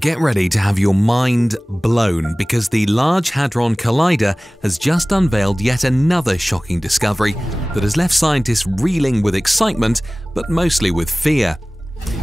Get ready to have your mind blown because the Large Hadron Collider has just unveiled yet another shocking discovery that has left scientists reeling with excitement but mostly with fear.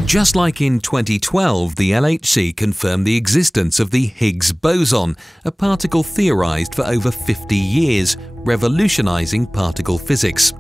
Just like in 2012, the LHC confirmed the existence of the Higgs boson, a particle theorized for over 50 years, revolutionizing particle physics.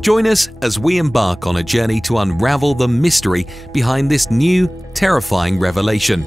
Join us as we embark on a journey to unravel the mystery behind this new, terrifying revelation.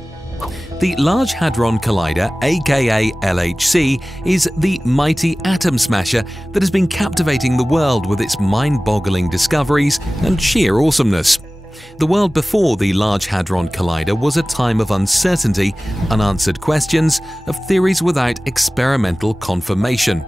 The Large Hadron Collider, aka LHC, is the mighty atom smasher that has been captivating the world with its mind boggling discoveries and sheer awesomeness. The world before the Large Hadron Collider was a time of uncertainty, unanswered questions, of theories without experimental confirmation.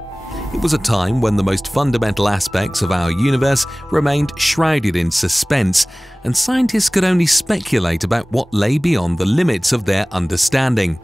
It was a time when the most fundamental aspects of our universe remained shrouded in suspense, and scientists could only speculate about what lay beyond the limits of their understanding.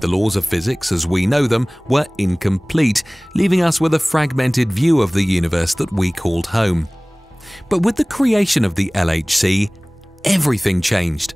The laws of physics as we know them were incomplete, leaving us with a fragmented view of the universe that we called home. But with the creation of the LHC, everything changed.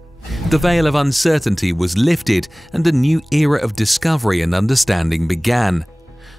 The veil of uncertainty was lifted and a new era of discovery and understanding began.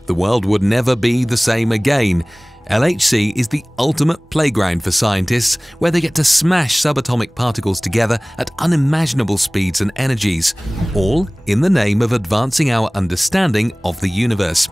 The world would never be the same again. LHC is the ultimate playground for scientists where they get to smash subatomic particles together at unimaginable speeds and energies, all in the name of advancing our understanding of the universe.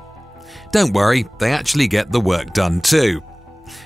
Don't worry, they actually get the work done too.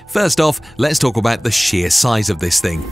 First off, let's talk about the sheer size of this thing.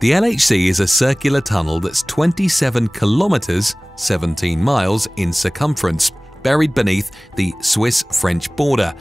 The LHC is a circular tunnel that's 27 kilometers, 17 miles in circumference, buried beneath the Swiss-French border.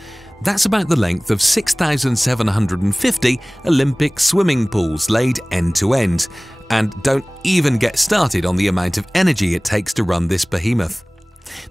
That's about the length of 6,750 Olympic swimming pools laid end to end. And don't even get started on the amount of energy it takes to run this behemoth.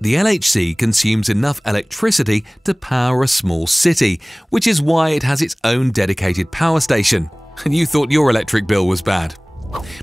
The LHC consumes enough electricity to power a small city, which is why it has its own dedicated power station. And you thought your electric bill was bad.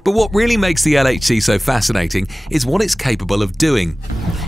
But what really makes the LHC so fascinating is what it's capable of doing.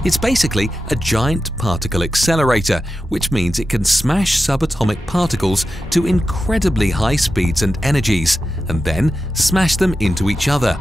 It's basically a giant particle accelerator, which means it can smash subatomic particles to incredibly high speeds and energies, and then smash them into each other.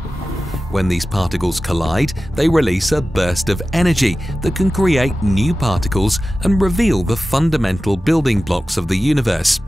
When these particles collide, they release a burst of energy that can create new particles and reveal the fundamental building blocks of the universe.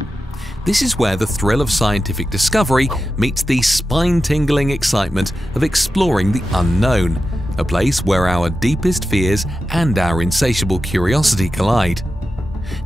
This is where the thrill of scientific discovery meets the spine-tingling excitement of exploring the unknown, a place where our deepest fears and our insatiable curiosity collide.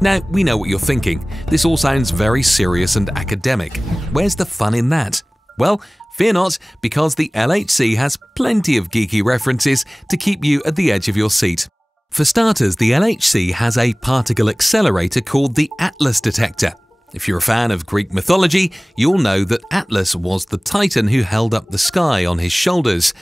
Now, we know what you're thinking. This all sounds very serious and academic. Where's the fun in that? Well, fear not, because the LHC has plenty of geeky references to keep you at the edge of your seat. For starters, the LHC has a particle accelerator called the Atlas detector. If you're a fan of Greek mythology, you'll know that Atlas was the titan who held up the sky on his shoulders.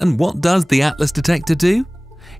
And what does the Atlas detector do?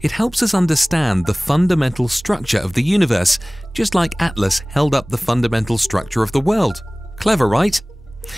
It helps us understand the fundamental structure of the universe, just like Atlas held up the fundamental structure of the world. Clever, right?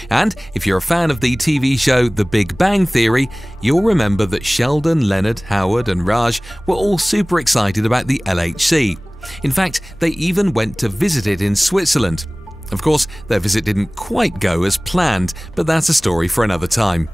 And if you're a fan of the TV show The Big Bang Theory, you'll remember that Sheldon, Leonard, Howard, and Raj were all super excited about the LHC. In fact, they even went to visit it in Switzerland, of course, their visit didn't quite go as planned, but that's a story for another time.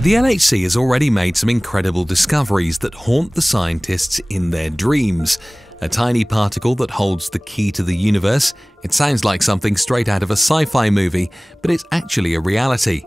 The LHC has already made some incredible discoveries that haunt the scientists in their dreams. A tiny particle that holds the key to the universe. It sounds like something straight out of a sci-fi movie, but it's actually a reality.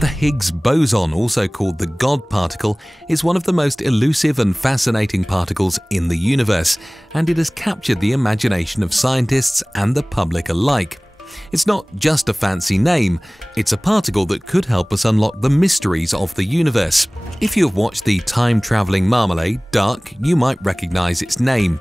The Higgs boson, also called the God particle, is one of the most elusive and fascinating particles in the universe, and it has captured the imagination of scientists and the public alike. It's not just a fancy name, it's a particle that could help us unlock the mysteries of the universe. If you have watched the time-traveling marmalade, Dark, you might recognize its name.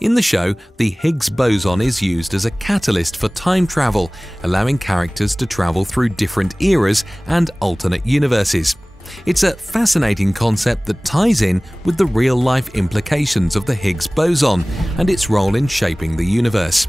In the show, the Higgs boson is used as a catalyst for time travel, allowing characters to travel through different eras and alternate universes. It's a fascinating concept that ties in with the real-life implications of the Higgs boson and its role in shaping the universe.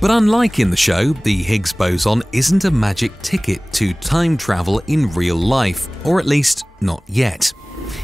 But unlike in the show, the Higgs boson isn't a magic ticket to time travel in real life, or at least not yet.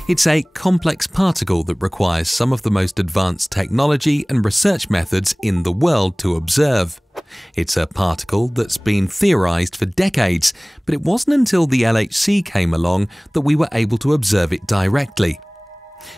It's a complex particle that requires some of the most advanced technology and research methods in the world to observe. It's a particle that's been theorized for decades, but it wasn't until the LHC came along that we were able to observe it directly.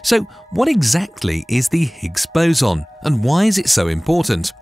So, what exactly is the Higgs boson, and why is it so important?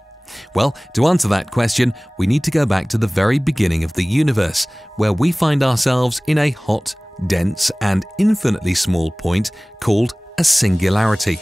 Well, to answer that question, we need to go back to the very beginning of the universe, where we find ourselves in a hot, dense, and infinitely small point called a singularity.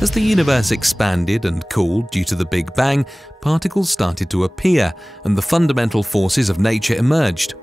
As the universe expanded and cooled due to the Big Bang, particles started to appear and the fundamental forces of nature emerged.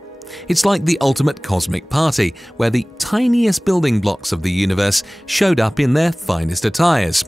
It's like the ultimate cosmic party, where the tiniest building blocks of the universe showed up in their finest attires.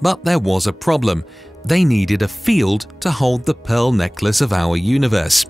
But there was a problem. They needed a field to hold the pearl necklace of our universe.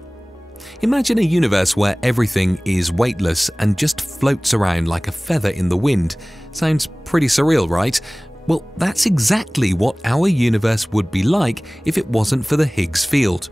Imagine a universe where everything is weightless and just floats around like a feather in the wind. Sounds pretty surreal, right? Well, that's exactly what our universe would be like if it wasn't for the Higgs field.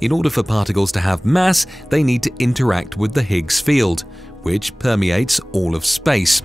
In order for particles to have mass, they need to interact with the Higgs field, which permeates all of space.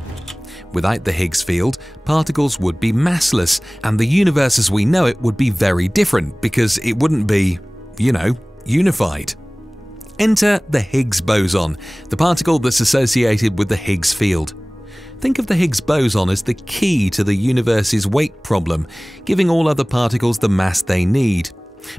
Without the Higgs field, particles would be massless, and the universe as we know it would be very different because it wouldn't be, you know, unified. Enter the Higgs boson, the particle that's associated with the Higgs field. Think of the Higgs boson as the key to the universe's weight problem, giving all other particles the mass they need.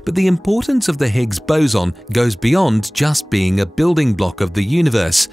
But the importance of the Higgs boson goes beyond just being a building block of the universe.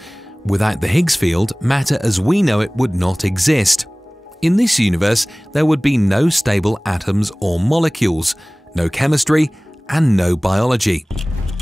Without the Higgs field, matter as we know it would not exist. In this universe, there would be no stable atoms or molecules, no chemistry, and no biology.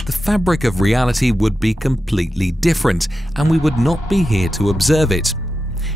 The fabric of reality would be completely different, and we would not be here to observe it.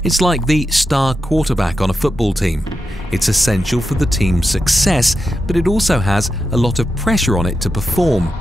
It's like the star quarterback on a football team. It's essential for the team's success, but it also has a lot of pressure on it to perform.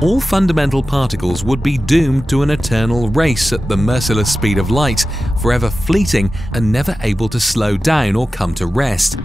All fundamental particles would be doomed to an eternal race at the merciless speed of light, forever fleeting and never able to slow down or come to rest.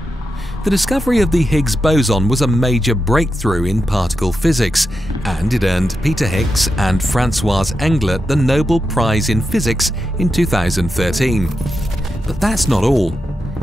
The discovery of the Higgs boson was a major breakthrough in particle physics, and it earned Peter Higgs and Francois Englert the Nobel Prize in Physics in 2013. But that's not all.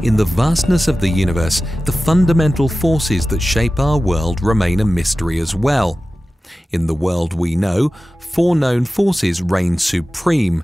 In the vastness of the universe, the fundamental forces that shape our world remain a mystery as well. In the world we know, four known forces reign supreme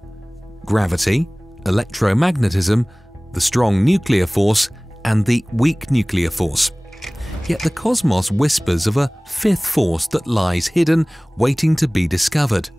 gravity, electromagnetism, the strong nuclear force, and the weak nuclear force. Yet the cosmos whispers of a fifth force that lies hidden, waiting to be discovered.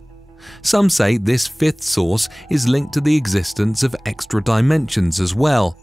Some say this fifth source is linked to the existence of extra dimensions as well.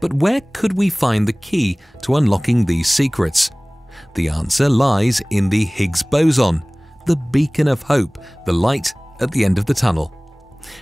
But where could we find the key to unlocking these secrets? The answer lies in the Higgs boson, the beacon of hope, the light at the end of the tunnel.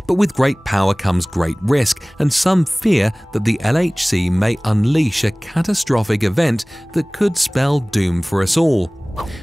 But with great power comes great risk, and some fear that the LHC may unleash a catastrophic event that could spell doom for us all.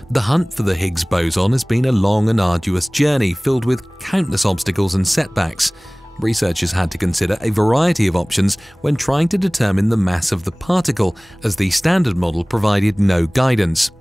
The hunt for the Higgs boson has been a long and arduous journey filled with countless obstacles and setbacks. Researchers had to consider a variety of options when trying to determine the mass of the particle, as the standard model provided no guidance.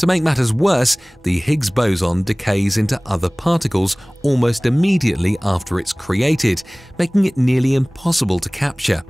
To make matters worse, the Higgs boson decays into other particles almost immediately after it's created, making it nearly impossible to capture.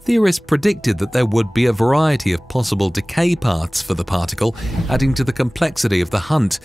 Theorists predicted that there would be a variety of possible decay paths for the particle, adding to the complexity of the hunt.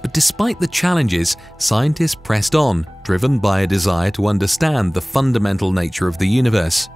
But despite the challenges, scientists pressed on, driven by a desire to understand the fundamental nature of the universe.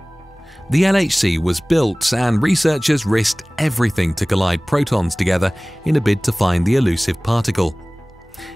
The LHC was built and researchers risked everything to collide protons together in a bid to find the elusive particle.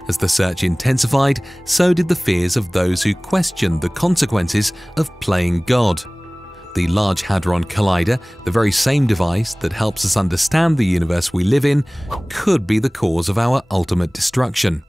As the search intensified, so did the fears of those who questioned the consequences of playing God. The Large Hadron Collider, the very same device that helps us understand the universe we live in, could be the cause of our ultimate destruction.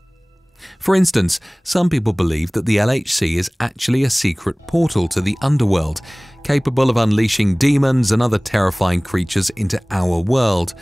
For instance, some people believe that the LHC is actually a secret portal to the underworld, capable of unleashing demons and other terrifying creatures into our world.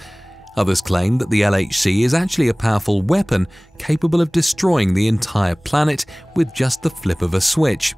Others claim that the LHC is actually a powerful weapon capable of destroying the entire planet with just the flip of a switch.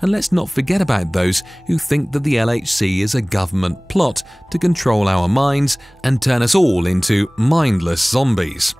And let's not forget about those who think that the LHC is a government plot to control our minds and turn us all into mindless zombies.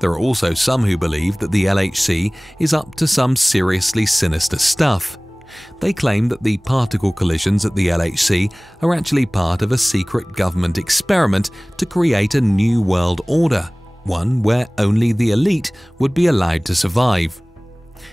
There are also some who believe that the LHC is up to some seriously sinister stuff. They claim that the particle collisions at the LHC are actually part of a secret government experiment to create a new world order, one where only the elite would be allowed to survive.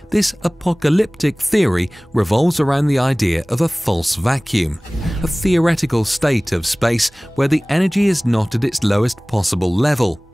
This apocalyptic theory revolves around the idea of a false vacuum, a theoretical state of space where the energy is not at its lowest possible level.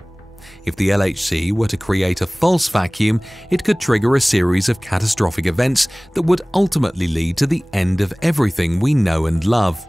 If the LHC were to create a false vacuum, it could trigger a series of catastrophic events that would ultimately lead to the end of everything we know and love.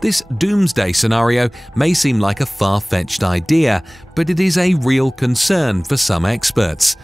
This doomsday scenario may seem like a far-fetched idea, but it is a real concern for some experts.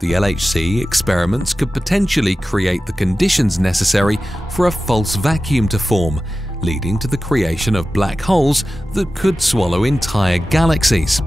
The LHC experiments could potentially create the conditions necessary for a false vacuum to form, leading to the creation of black holes that could swallow entire galaxies.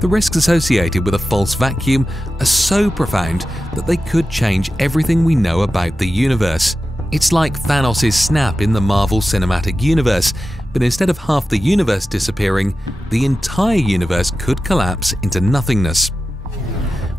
The risks associated with a false vacuum are so profound that they could change everything we know about the universe. It's like Thanos' snap in the Marvel Cinematic Universe, but instead of half the universe disappearing, the entire universe could collapse into nothingness.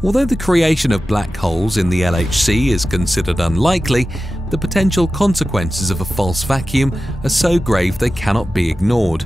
Although the creation of black holes in the LHC is considered unlikely, the potential consequences of a false vacuum are so grave they cannot be ignored.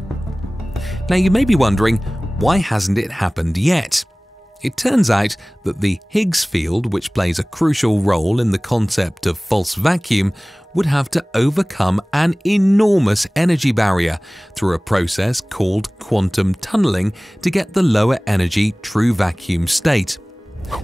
Now you may be wondering, why hasn't it happened yet? It turns out that the Higgs field, which plays a crucial role in the concept of false vacuum, would have to overcome an enormous energy barrier through a process called quantum tunneling to get the lower energy true vacuum state.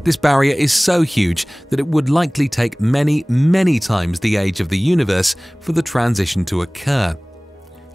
This barrier is so huge that it would likely take many, many times the age of the universe for the transition to occur.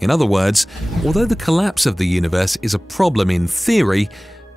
In other words, although the collapse of the universe is a problem in theory,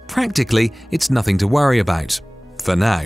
practically it's nothing to worry about, for now.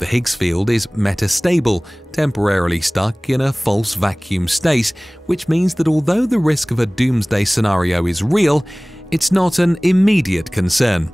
The Higgs field is metastable, temporarily stuck in a false vacuum state, which means that although the risk of a doomsday scenario is real, it's not an immediate concern.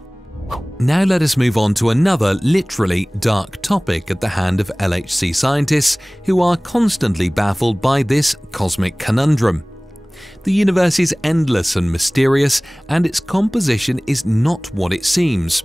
Now let us move on to another literally dark topic at the hand of LHC scientists who are constantly baffled by this cosmic conundrum. The universe is endless and mysterious, and its composition is not what it seems.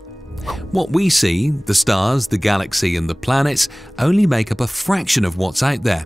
What we see, the stars, the galaxy and the planets, only make up a fraction of what's out there.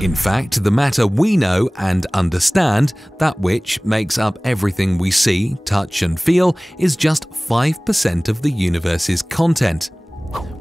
In fact, the matter we know and understand, that which makes up everything we see, touch and feel, is just 5% of the universe's content.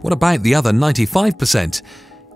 What about the other 95%?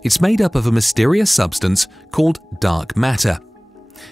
It's made up of a mysterious substance called dark matter.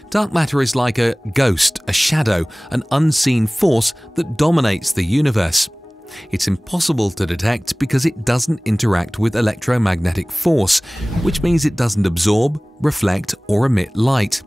Dark matter is like a ghost, a shadow, an unseen force that dominates the universe. It's impossible to detect because it doesn't interact with electromagnetic force, which means it doesn't absorb, reflect, or emit light.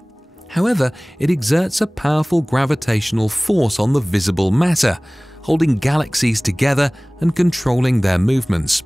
However, it exerts a powerful gravitational force on the visible matter, holding galaxies together and controlling their movements.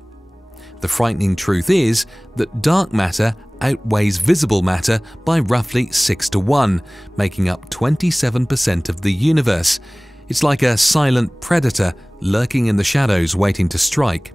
The frightening truth is that dark matter outweighs visible matter by roughly 6 to 1, making up 27% of the universe. It's like a silent predator lurking in the shadows waiting to strike.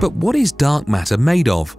But what is dark matter made of?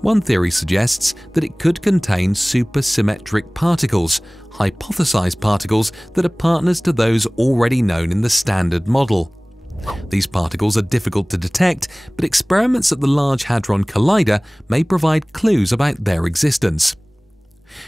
One theory suggests that it could contain supersymmetric particles, hypothesized particles that are partners to those already known in the Standard Model. These particles are difficult to detect, but experiments at the Large Hadron Collider may provide clues about their existence.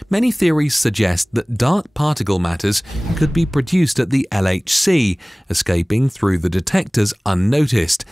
Many theories suggest that dark particle matters could be produced at the LHC, escaping through the detectors unnoticed.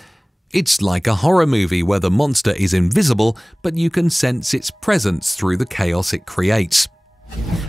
It's like a horror movie where the monster is invisible, but you can sense its presence through the chaos it creates.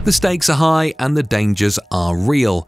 The stakes are high and the dangers are real.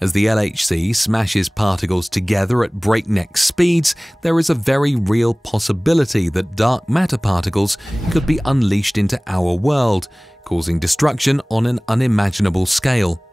As the LHC smashes particles together at breakneck speeds, there is a very real possibility that dark matter particles could be unleashed into our world, causing destruction on an unimaginable scale.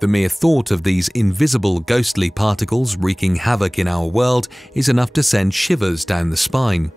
The mere thought of these invisible ghostly particles wreaking havoc in our world is enough to send shivers down the spine.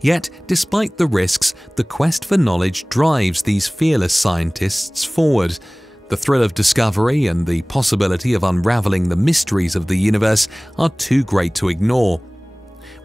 Yet, despite the risks, the quest for knowledge drives these fearless scientists forward. The thrill of discovery and the possibility of unraveling the mysteries of the universe are too great to ignore.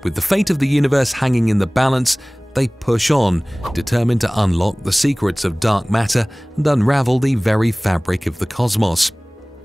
With the fate of the universe hanging in the balance, they push on, determined to unlock the secrets of dark matter and unravel the very fabric of the cosmos.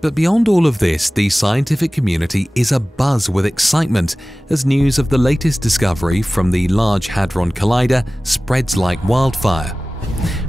But beyond all of this, the scientific community is abuzz with excitement as news of the latest discovery from the Large Hadron Collider spreads like wildfire.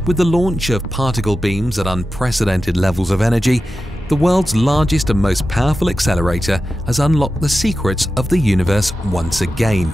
With the launch of particle beams at unprecedented levels of energy, the world's largest and most powerful accelerator has unlocked the secrets of the universe once again.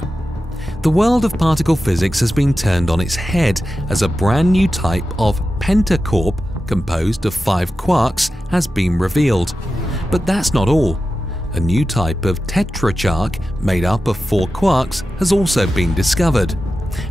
The world of particle physics has been turned on its head as a brand new type of pentaquark composed of five quarks, has been revealed. But that's not all. A new type of tetraquark made up of four quarks has also been discovered.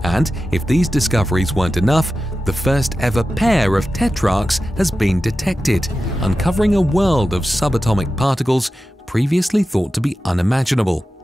And if these discoveries weren't enough, the first ever pair of tetraquarks has been detected, uncovering a world of subatomic particles previously thought to be unimaginable.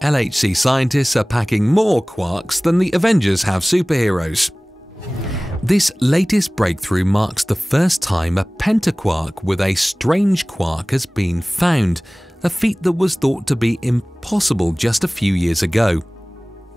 LHC scientists are packing more quarks than the Avengers have superheroes. This latest breakthrough marks the first time a pentaquark with a strange quark has been found, a feat that was thought to be impossible just a few years ago.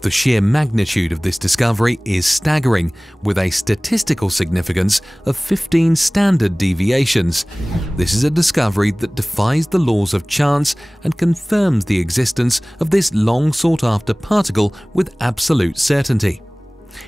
The sheer magnitude of this discovery is staggering, with a statistical significance of 15 standard deviations. This is a discovery that defies the laws of chance and confirms the existence of this long sought after particle with absolute certainty.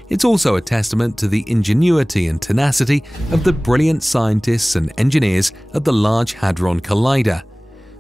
It's also a testament to the ingenuity and tenacity of the brilliant scientists and engineers at the Large Hadron Collider.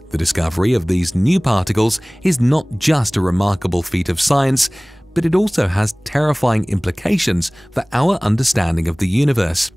The discovery of these new particles is not just a remarkable feat of science, but it also has terrifying implications for our understanding of the universe.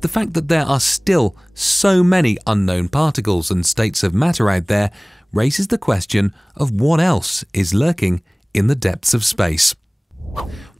The fact that there are still so many unknown particles and states of matter out there raises the question of what else is lurking in the depths of space.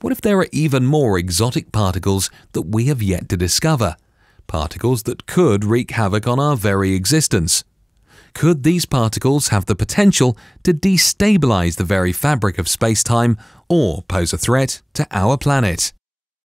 What if there are even more exotic particles that we have yet to discover? Particles that could wreak havoc on our very existence. Could these particles have the potential to destabilize the very fabric of space-time or pose a threat to our planet?